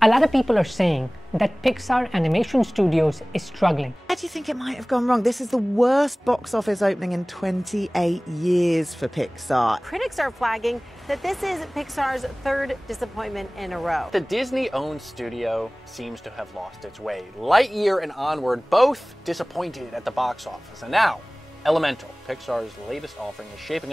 A lot of people are saying that Pixar Animation Studios is struggling. How do you think it might have gone wrong? This is the worst box office opening in 28 years for Pixar. Critics are flagging that this is Pixar's third disappointment in a row. The Disney owned studio seems to have lost its way. Lightyear and Onward both disappointed at the box office. And now, Elemental, Pixar's latest offering, is shaping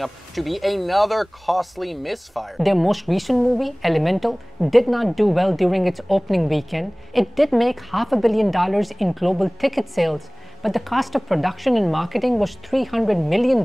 up to be another costly misfire. Their most recent movie, Elemental, did not do well during its opening weekend. It did make half a billion dollars in global ticket sales, but the cost of production and marketing was $300 million,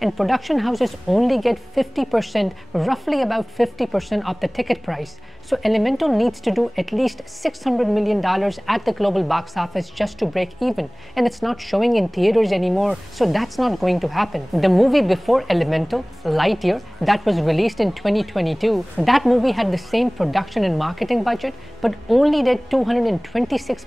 and production houses only get 50%, roughly about 50% of the ticket price. So Elemental needs to do at least $600 million at the global box office just to break even. And it's not showing in theaters anymore, so that's not going to happen. The movie before Elemental, Lightyear, that was released in 2022, that movie had the same production and marketing budget, but only did $226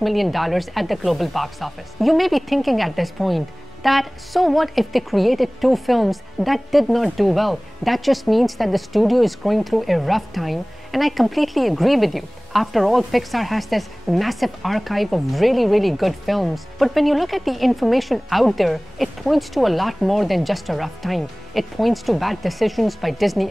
million at the global box office. You may be thinking at this point, that so what if they created two films that did not do well? That just means that the studio is going through a rough time and I completely agree with you. After all, Pixar has this massive archive of really, really good films. But when you look at the information out there, it points to a lot more than just a rough time. It points to bad decisions by Disney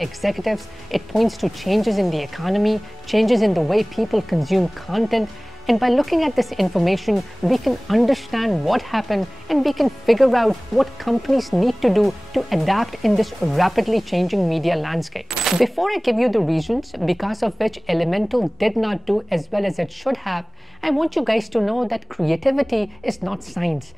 executives. It points to changes in the economy, changes in the way people consume content, and by looking at this information, we can understand what happened and we can figure out what companies need to do to adapt in this rapidly changing media landscape. Before I give you the reasons because of which Elemental did not do as well as it should have, I want you guys to know that creativity is not science.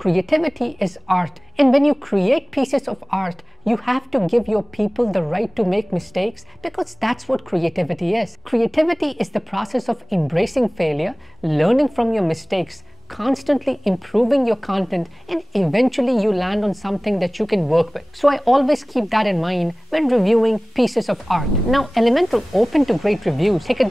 Creativity is art. And when you create pieces of art, you have to give your people the right to make mistakes because that's what creativity is. Creativity is the process of embracing failure, learning from your mistakes, constantly improving your content and eventually you land on something that you can work with. So I always keep that in mind when reviewing pieces of art. Now Elemental opened to great reviews. Ticket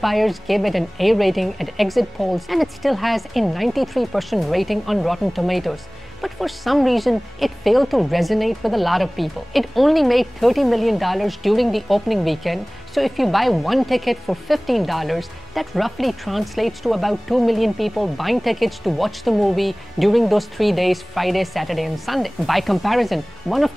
buyers gave it an A rating at exit polls and it still has a 93% rating on Rotten Tomatoes but for some reason it failed to resonate with a lot of people. It only made $30 million during the opening weekend, so if you buy one ticket for $15, that roughly translates to about 2 million people buying tickets to watch the movie during those three days, Friday, Saturday, and Sunday. By comparison, one of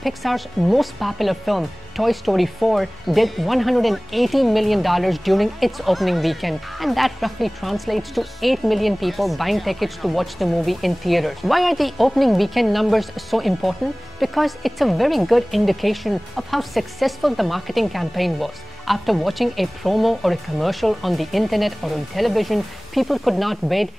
Pixar's most popular films, Toy Story 4 did $180 million during its opening weekend, and that roughly translates to 8 million people buying tickets to watch the movie in theaters. Why are the opening weekend numbers so important? Because it's a very good indication of how successful the marketing campaign was. After watching a promo or a commercial on the internet or on television, people could not wait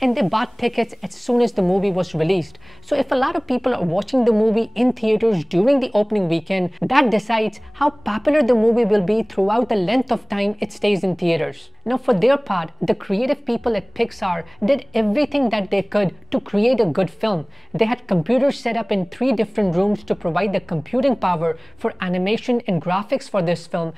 and they bought tickets as soon as the movie was released. So if a lot of people are watching the movie in theaters during the opening weekend, that decides how popular the movie will be throughout the length of time it stays in theaters. Now for their part, the creative people at Pixar did everything that they could to create a good film. They had computers set up in three different rooms to provide the computing power for animation and graphics for this film,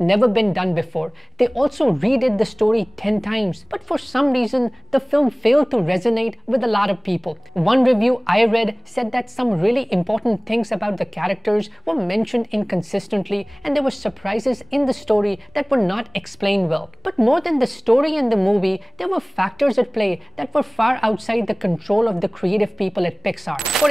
never been done before. They also redid the story 10 times, but for some reason, the film failed to resonate with a lot of people. One review I read said that some really important things about the characters were mentioned inconsistently and there were surprises in the story that were not explained well. But more than the story and the movie, there were factors at play that were far outside the control of the creative people at Pixar. For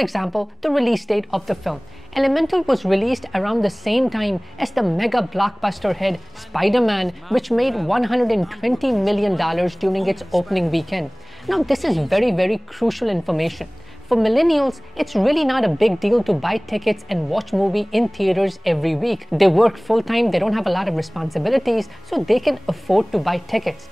example, the release date of the film. Elemental was released around the same time as the mega blockbuster hit Spider-Man, which made $120 million during its opening weekend. Now, this is very, very crucial information. For millennials, it's really not a big deal to buy tickets and watch movie in theaters every week. They work full-time, they don't have a lot of responsibilities, so they can afford to buy tickets.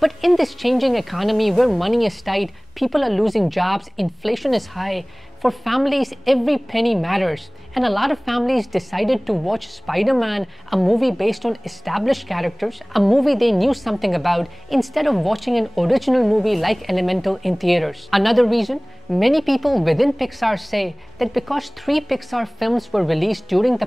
But in this changing economy where money is tight, people are losing jobs, inflation is high, for families, every penny matters. And a lot of families decided to watch Spider-Man, a movie based on established characters, a movie they knew something about, instead of watching an original movie like Elemental in theaters. Another reason, many people within Pixar say that because three Pixar films were released during the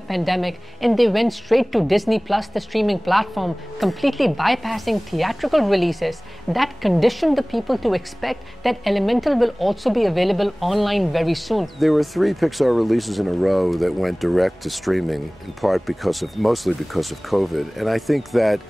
pandemic and they went straight to Disney Plus, the streaming platform, completely bypassing theatrical releases, that conditioned the people to expect that Elemental will also be available online very soon. There were three Pixar releases in a row that went direct to streaming, in part because of, mostly because of COVID. And I think that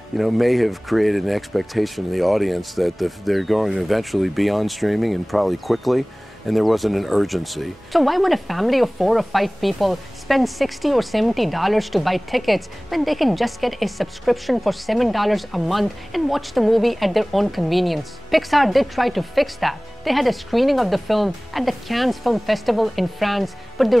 you know, may have created an expectation in the audience that the, they're going to eventually be on streaming and probably quickly, and there wasn't an urgency. So why would a family of four or five people spend 60 or 70 dollars to buy tickets when they can just get a subscription for seven dollars a month and watch the movie at their own convenience pixar did try to fix that they had a screening of the film at the Cannes Film Festival in France, but the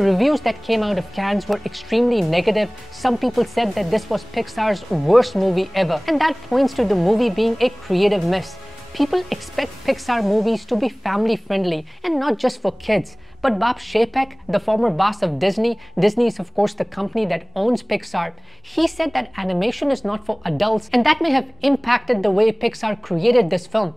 reviews that came out of Cannes were extremely negative. Some people said that this was Pixar's worst movie ever, and that points to the movie being a creative miss. People expect Pixar movies to be family friendly and not just for kids. But Bob Chapek, the former boss of Disney, Disney is of course the company that owns Pixar, he said that animation is not for adults and that may have impacted the way Pixar created this film.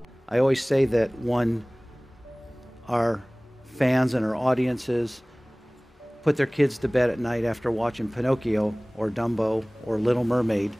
I always say that one, our fans and our audiences put their kids to bed at night after watching Pinocchio or Dumbo or Little Mermaid,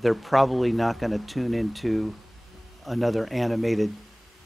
they're probably not going to tune into another animated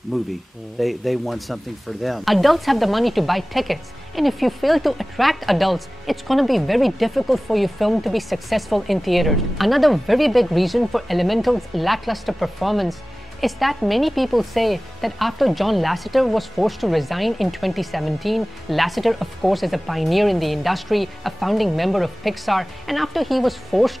movie. Mm. They, they want something for them. Adults have the money to buy tickets. And if you fail to attract adults, it's going to be very difficult for your film to be successful in theaters. Another very big reason for Elemental's lackluster performance is that many people say that after John Lasseter was forced to resign in 2017, Lasseter of course is a pioneer in the industry, a founding member of Pixar, and after he was forced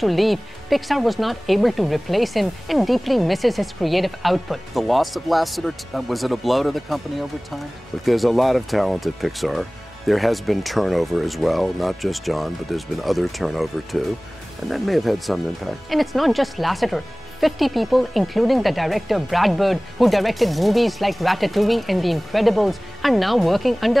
to leave, Pixar was not able to replace him and deeply misses his creative output. The loss of Lasseter, uh, was it a blow to the company over time? Look, there's a lot of talent at Pixar. There has been turnover as well, not just John, but there's been other turnover too. And that may have had some impact. And it's not just Lasseter. 50 people, including the director Brad Bird, who directed movies like Ratatouille and The Incredibles, are now working under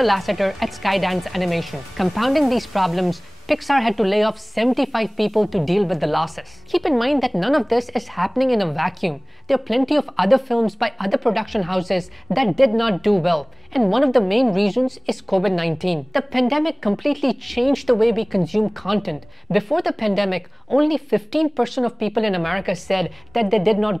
Lasseter at Skydance Animation. Compounding these problems, Pixar had to lay off 75 people to deal with the losses. Keep in mind that none of this is happening in a vacuum. There are plenty of other films by other production houses that did not do well, and one of the main reasons is COVID-19. The pandemic completely changed the way we consume content. Before the pandemic, only 15% of people in America said that they did not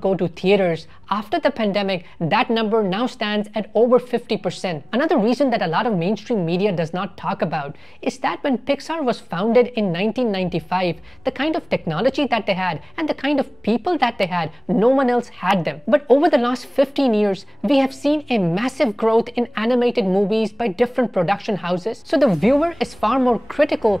go to theaters. After the pandemic, that number now stands at over 50%. Another reason that a lot of mainstream media does not talk about is that when Pixar was founded in 1995, the kind of technology that they had and the kind of people that they had, no one else had them. But over the last 15 years, we have seen a massive growth in animated movies by different production houses. So the viewer is far more critical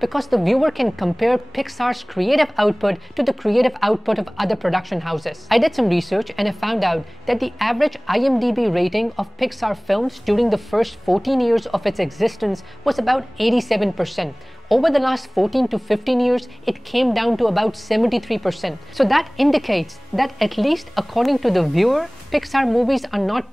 because the viewer can compare Pixar's creative output to the creative output of other production houses. I did some research and I found out that the average IMDb rating of Pixar films during the first 14 years of its existence was about 87%. Over the last 14 to 15 years, it came down to about 73%. So that indicates that at least according to the viewer, Pixar movies are not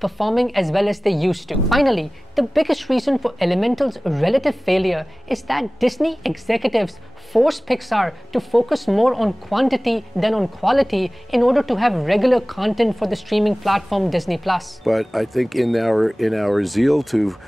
performing as well as they used to. Finally, the biggest reason for Elemental's relative failure is that Disney executives forced Pixar to focus more on quantity than on quality in order to have regular content for the streaming platform Disney Plus. But I think in our in our zeal to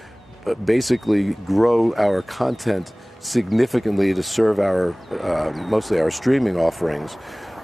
uh, basically grow our content significantly to serve our, uh, mostly our streaming offerings,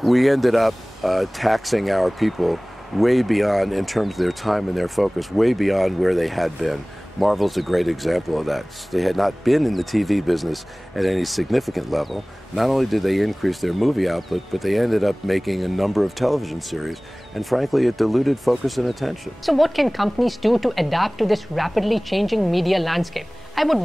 we ended up uh, taxing our people way beyond, in terms of their time and their focus, way beyond where they had been. Marvel's a great example of that. They had not been in the TV business at any significant level. Not only did they increase their movie output, but they ended up making a number of television series. And frankly, it diluted focus and attention. So, what can companies do to adapt to this rapidly changing media landscape? I would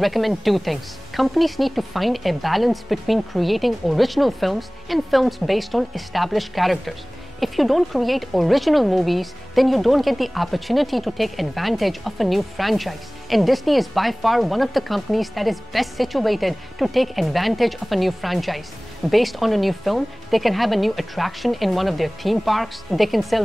recommend two things. Companies need to find a balance between creating original films and films based on established characters. If you don't create original movies, then you don't get the opportunity to take advantage of a new franchise. And Disney is by far one of the companies that is best situated to take advantage of a new franchise based on a new film, they can have a new attraction in one of their theme parks, they can sell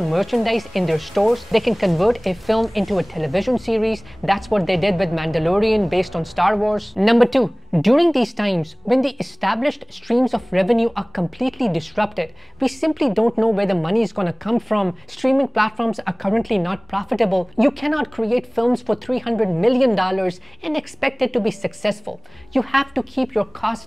merchandise in their stores, they can convert a film into a television series. That's what they did with Mandalorian based on Star Wars. Number two, during these times, when the established streams of revenue are completely disrupted, we simply don't know where the money is going to come from. Streaming platforms are currently not profitable. You cannot create films for $300 million and expect it to be successful. You have to keep your costs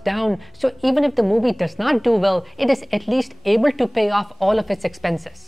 down, so even if the movie does not do well, it is at least able to pay off all of its expenses.